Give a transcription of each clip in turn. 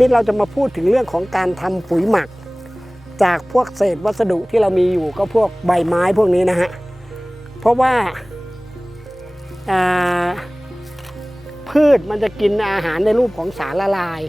นี่เราจะมาพูดถึงเรื่องของการทำปุ๋ยหมัก จากพวกเศษวัสดุที่เรามีอยู่ก็พวกใบไม้พวกนี้นะฮะ เพราะว่าาพืชมันจะกินอาหารในรูปของสารละลาย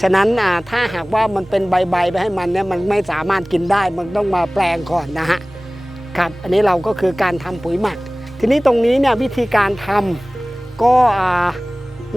ฉะนั้นถ้าหากว่ามันเป็นใบๆไปให้มันเนี่ยมันไม่สามารถกินได้ มันต้องมาแปลงก่อนนะฮะ ครับ อันนี้เราก็คือการทำปุ๋ยหมัก ทีนี้ตรงนี้เนี่ยวิธีการทำก็อ่า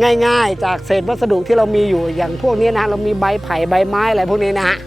ง่ายๆ จากเศษวัสดุที่เรามีอยู่อย่างพวกนี้นะเรามีใบไผ่ใบไม้อะไรพวกนี้นะฮะ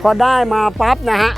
พอได้มาปั๊บนะฮะ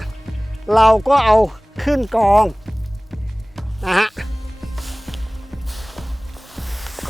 เราก็เอาขึ้นกองนะฮะ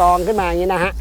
กองขึ้นมาอย่างนี้นะฮะ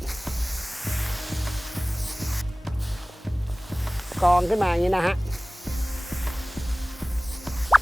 กองขึ้นมาอย่างนี้นะฮะ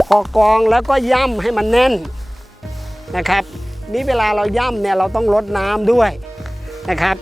พอกองแล้วก็ย่ำให้มันแน่นนะครับ นี่เวลาเราย่ำเนี่ยเราต้องลดน้ำด้วย นะครับ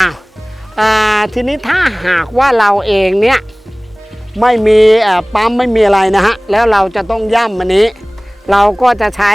อ้าวทีนี้ถ้าหากว่าเราเองเนี่ยไม่มีปั๊มไม่มีอะไรนะฮะแล้วเราจะต้องย่ำอันนี้ เราก็จะใช้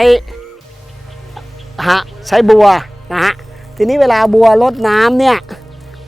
ฮะใช้บัวนะฮะทีนี้เวลาบัวลดน้ำเนี่ย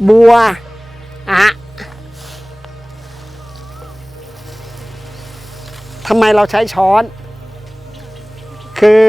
บัวอะฮะทำไมเราใช้ช้อน คือ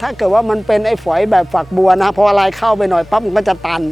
ถ้าเกิดว่ามันเป็นไอ้ฝอยแบบฝักบัวนะพออะไรเข้าไปหน่อยปั๊บมันก็จะตัน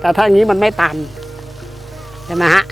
แต่ถ้าอย่างนี้มันไม่ตันเห็นไหมฮะ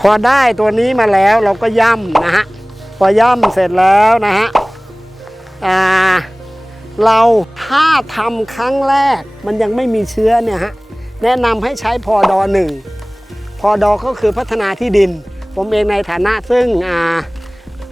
พอได้ตัวนี้มาแล้วเราก็ย่ำนะฮะพอย่ำเสร็จแล้วนะฮะอ่าเราถ้าทำครั้งแรกมันยังไม่มีเชื้อเนี่ยฮะแนะนำให้ใช้พอดอหนึ่งพอดอก็คือพัฒนาที่ดิน ผมเองในฐานะซึ่ง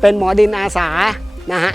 เป็นหมอดินอาสานะฮะ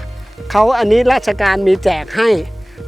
เขาอันนี้ราชการมีแจกให้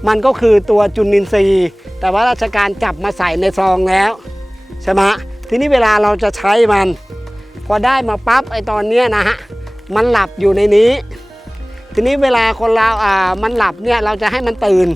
มันก็คือตัวจุลินทรีย์ แต่ว่าราชการจับมาใส่ในซองแล้วใช่ไหมทีนี้เวลาเราจะใช้มัน พอได้มาปั๊บไอตอนเนี้ยนะฮะมันหลับอยู่ในนี้ ทีนี้เวลาคนเราอ่ามันหลับเนี่ยเราจะให้มันตื่น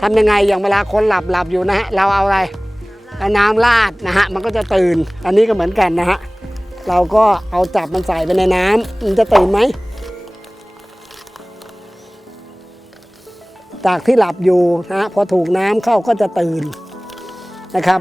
ทำยังไงอย่างเวลาคนหลับหลับอยู่นะฮะเราเอาอะไรเอาน้ำราดนะฮะมันก็จะตื่นอันนี้ก็เหมือนกันนะฮะ เราก็เอาจับมันใส่ไปในน้ำมันจะตื่นไหม จากที่หลับอยู่นะพอถูกน้ำเข้าก็จะตื่นนะครับ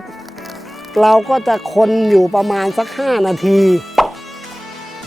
เราก็จะคนอยู่ประมาณสัก 5 นาที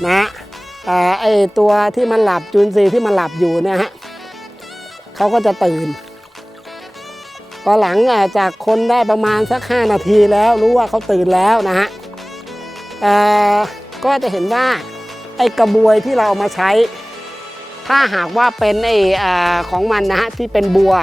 นะไอตัวที่มันหลับจุลทรีย์ที่มันหลับอยู่เนี่ยฮะเขาก็จะตื่นพอหลังจากคนได้ประมาณสัก 5 นาทีแล้วรู้ว่าเขาตื่นแล้วนะฮะ ก็จะเห็นว่าไอ้กระบวยที่เราเอามาใช้ ถ้าหากว่าเป็นไอ้อ่าของมันนะฮะที่เป็นบัว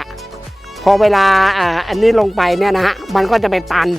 พอเวลาอ่าอันนี้ลงไปเนี่ยนะฮะมันก็จะไปตัน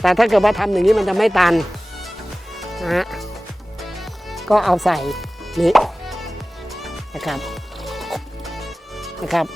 แต่ถ้าเกิดว่าทำอย่างนี้มันจะไม่ตันนะฮะก็เอาใส่นี้นะครับนะครับ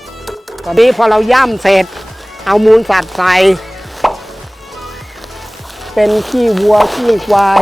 ตอนนี้พอเราย่ำเสร็จ เอามูลสัตว์ใส่ เป็นขี้วัวขี้ควาย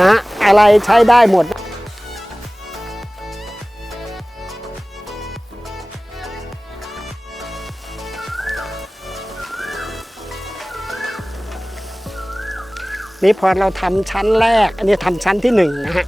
นะอะไรใช้ได้หมดนี่พอเราทำชั้นแรก อันนี้ทำชั้นที่หนึ่งนะฮะ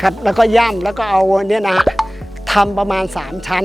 ครับ แล้วก็ย่ำแล้วก็เอาเนี่ยนะฮะทำประมาณ 3 ชั้น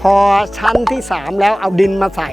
พอชั้นที่ 3 แล้วเอาดินมาใส่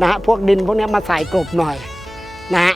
นะฮะพวกดินพวกเนี้ยมาใส่กลบหน่อยนะฮะ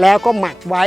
แล้วก็หมักไว้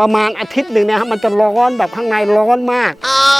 ประมาณอาทิตย์หนึ่งเนะฮะมันจะร้อนแบบข้างในร้อนมาก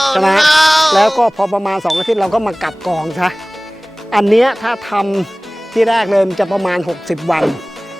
ใช่ไหมฮะแล้วก็พอประมาณ 2 อาทิตย์เราก็มากลับกองซะอันเนี้ยถ้าทำที่แรกเลยมันจะประมาณ 60 วัน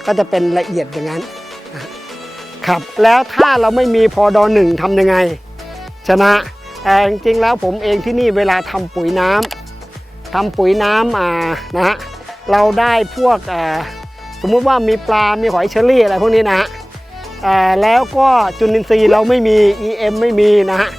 ก็จะเป็นละเอียดอย่างนั้นนะครับแล้วถ้าเราไม่มีพอดอหนึ่งทำยังไง ชนะแต่จริงๆแล้วผมเองที่นี่เวลาทำปุ๋ยน้ำ ทำปุ๋ยน้ำอ่านะฮะเราได้พวกอ่าสมมุติว่ามีปลา มีหอยเชอรี่อะไรพวกนี้นะฮะอ่าแล้วก็จุลินทรีย์เราไม่มี EM ไม่มีนะฮะ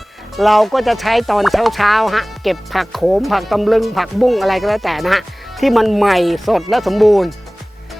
เราก็จะใช้ตอนเช้าๆฮะเก็บผักโขม ผักตำลึง ผักบุ้งอะไรก็แล้วแต่นะฮะที่มันใหม่สดและสมบูรณ์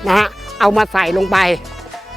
นะฮะเอามาใส่ลงไป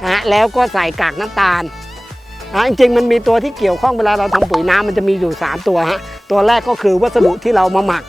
นะฮะแล้วก็ใส่กากน้ำตาลนะจริงๆมันมีตัวที่เกี่ยวข้องเวลาเราทำปุ๋ยน้ำมันจะมีอยู่ 3 ตัวฮะตัวแรกก็คือวัสดุที่เรามาหมัก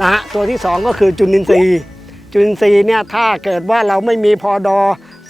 นะฮะตัวที่ 2 ก็คือจุลินทรีย์จุลินทรีย์เนี่ยถ้าเกิดว่าเราไม่มีพอดอ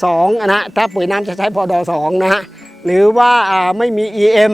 สองนะฮะถ้าปุ๋ยน้ำจะใช้พอดอสองนะฮะหรือว่าไม่มี EM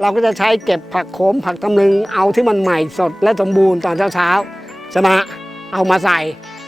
เราก็จะใช้เก็บผักโขมผักตำลึงเอาที่มันใหม่สดและสมบูรณ์ตอนเช้าๆใช่ไหมฮะเอามาใส่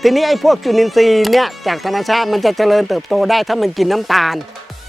ทีนี้ไอ้พวกจุลินทรีย์เนี่ยจากธรรมชาติมันจะเจริญเติบโตได้ถ้ามันกินน้ำตาล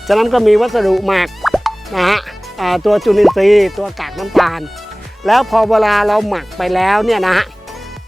ฉะนั้นก็มีวัสดุหมักนะฮะตัวจุลินทรีย์ตัวกากน้ำตาล แล้วพอเวลาเราหมักไปแล้วเนี่ยนะฮะ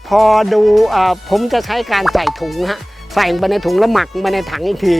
พอดูอผมจะใช้การใส่ถุงฮะใส่ไปในถุงแล้วหมักไปในถังอีกที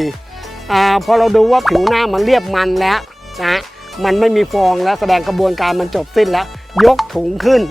อพอเราดูว่าผิวหน้ามันเรียบมันแล้วนะมันไม่มีฟองแล้วแสดงกระบวนการมันจบสิ้นแล้ว ยกถุงขึ้น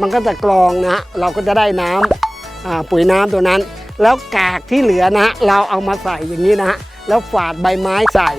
มันก็จะกรองนะฮะเราก็จะได้น้ำอ่าปุ๋ยน้ำตัวนั้น แล้วกากที่เหลือนะเราเอามาใส่อย่างนี้นะฮะแล้วฝาดใบไม้ใส่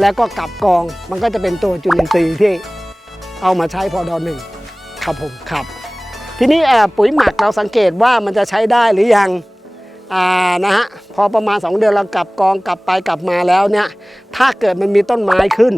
แล้วก็กลับกองมันก็จะเป็นตัวจุลินทรีย์ที่เอามาใช้พอดอหนึ่งครับผมครับ ทีนี้ปุ๋ยหมักเราสังเกตว่ามันจะใช้ได้หรือยังนะฮะพอประมาณ 2 เดือนเรากลับกองกลับไปกลับมาแล้วเนี่ยถ้าเกิดมันมีต้นไม้ขึ้น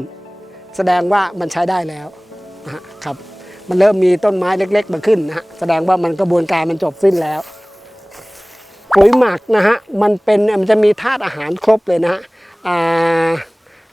แสดงว่ามันใช้ได้แล้วนะครับมันเริ่มมีต้นไม้เล็กๆมาขึ้นนะฮะแสดงว่ามันกระบวนการมันจบสิ้นแล้วปุ๋ยหมักนะฮะมันเป็นมันจะมีธาตุอาหารครบเลยนะฮะ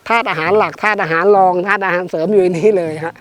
ธาตุอาหารหลักธาตุอาหารรองธาตุอาหารเสริมอยู่ในนี้เลยฮะ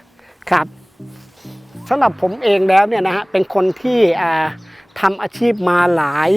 ครับ สำหรับผมเองแล้วเนี่ยนะฮะเป็นคนที่ทำอาชีพมาหลาย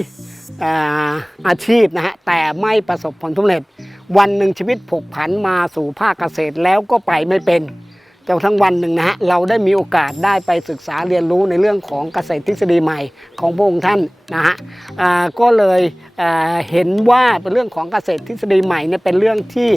อาชีพนะฮะแต่ไม่ประสบผลสำเร็จ วันหนึ่งชีวิตผกผันมาสู่ภาคเกษตรแล้วก็ไปไม่เป็น จนทั้งวันหนึ่งนะฮะเราได้มีโอกาสได้ไปศึกษาเรียนรู้ในเรื่องของเกษตรทฤษฎีใหม่ของพระองค์ท่านนะฮะก็เลยเห็นว่าเป็นเรื่องของเกษตรทฤษฎีใหม่เนี่ยเป็นเรื่องที่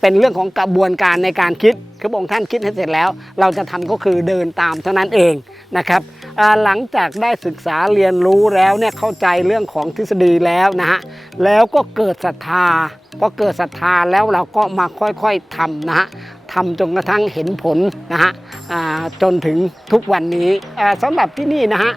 เป็นเรื่องของกระบวนการในการคิดคือพระองค์ท่านคิดให้เสร็จแล้ว เราจะทำก็คือเดินตามเท่านั้นเองนะครับหลังจากได้ศึกษาเรียนรู้แล้วเนี่ยเข้าใจเรื่องของทฤษฎีแล้วนะฮะแล้วก็เกิดศรัทธา พอเกิดศรัทธาแล้วเราก็มาค่อยๆทำนะฮะทำจนกระทั่งเห็นผลนะฮะจนถึงทุกวันนี้สำหรับที่นี่นะฮะ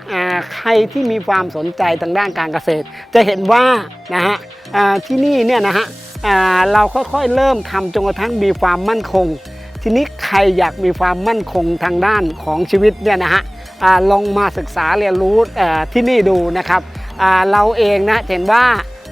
ใครที่มีความสนใจทางด้านการเกษตร จะเห็นว่านะฮะที่นี่เนี่ยนะฮะเราค่อยๆเริ่มทำจนกระทั่งมีความมั่นคง ทีนี้ใครอยากมีความมั่นคงทางด้านของชีวิตเนี่ยนะฮะลองมาศึกษาเรียนรู้ที่นี่ดูนะครับเราเองนะเห็นว่า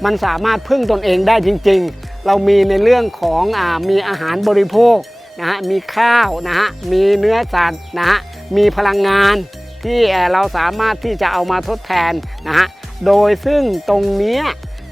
มันสามารถพึ่งตนเองได้จริง ๆ เรามีในเรื่องของอมีอาหารบริโภคนะฮะมีข้าวนะฮะมีเนื้อสัตว์นะฮะมีพลังงานที่เราสามารถที่จะเอามาทดแทนนะฮะโดยซึ่งตรงนี้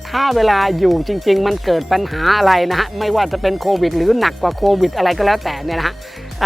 ถ้าเวลาอยู่จริง ๆ มันเกิดปัญหาอะไรนะฮะไม่ว่าจะเป็นโควิด หรือหนักกว่าโควิดอะไรก็แล้วแต่เนี่ยนะฮะอ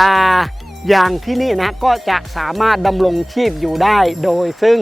อย่างที่นี่นะก็จะสามารถดำรงชีพอยู่ได้โดยซึ่ง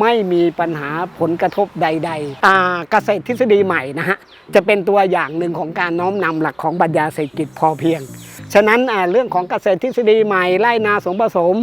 ไม่มีปัญหาผลกระทบใดๆเกษตรทฤษฎีใหม่นะฮะจะเป็นตัวอย่างหนึ่งของการน้อมนำหลักของปัญญาเศรษฐกิจพอเพียง ฉะนั้นเรื่องของเกษตรทฤษฎีใหม่ไร่นาสมผสม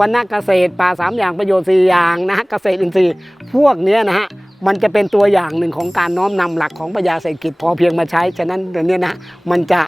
วันนาเกษตรป่าสามอย่างประโยชน์สี่อย่างนะฮะเกษตรอินทรีย์พวกนี้นะฮะมันจะเป็นตัวอย่างหนึ่งของการน้อมนำหลักของปัญญาเศรษฐกิจพอเพียงมาใช้ ฉะนั้นเดี๋ยวนี้นะมันจะ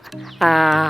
อ่า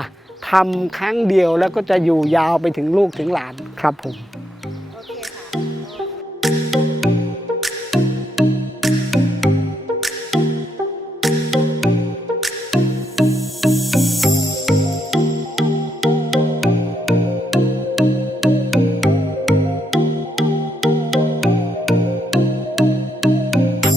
ทำครั้งเดียวแล้วก็จะอยู่ยาวไปถึงลูกถึงหลานครับผม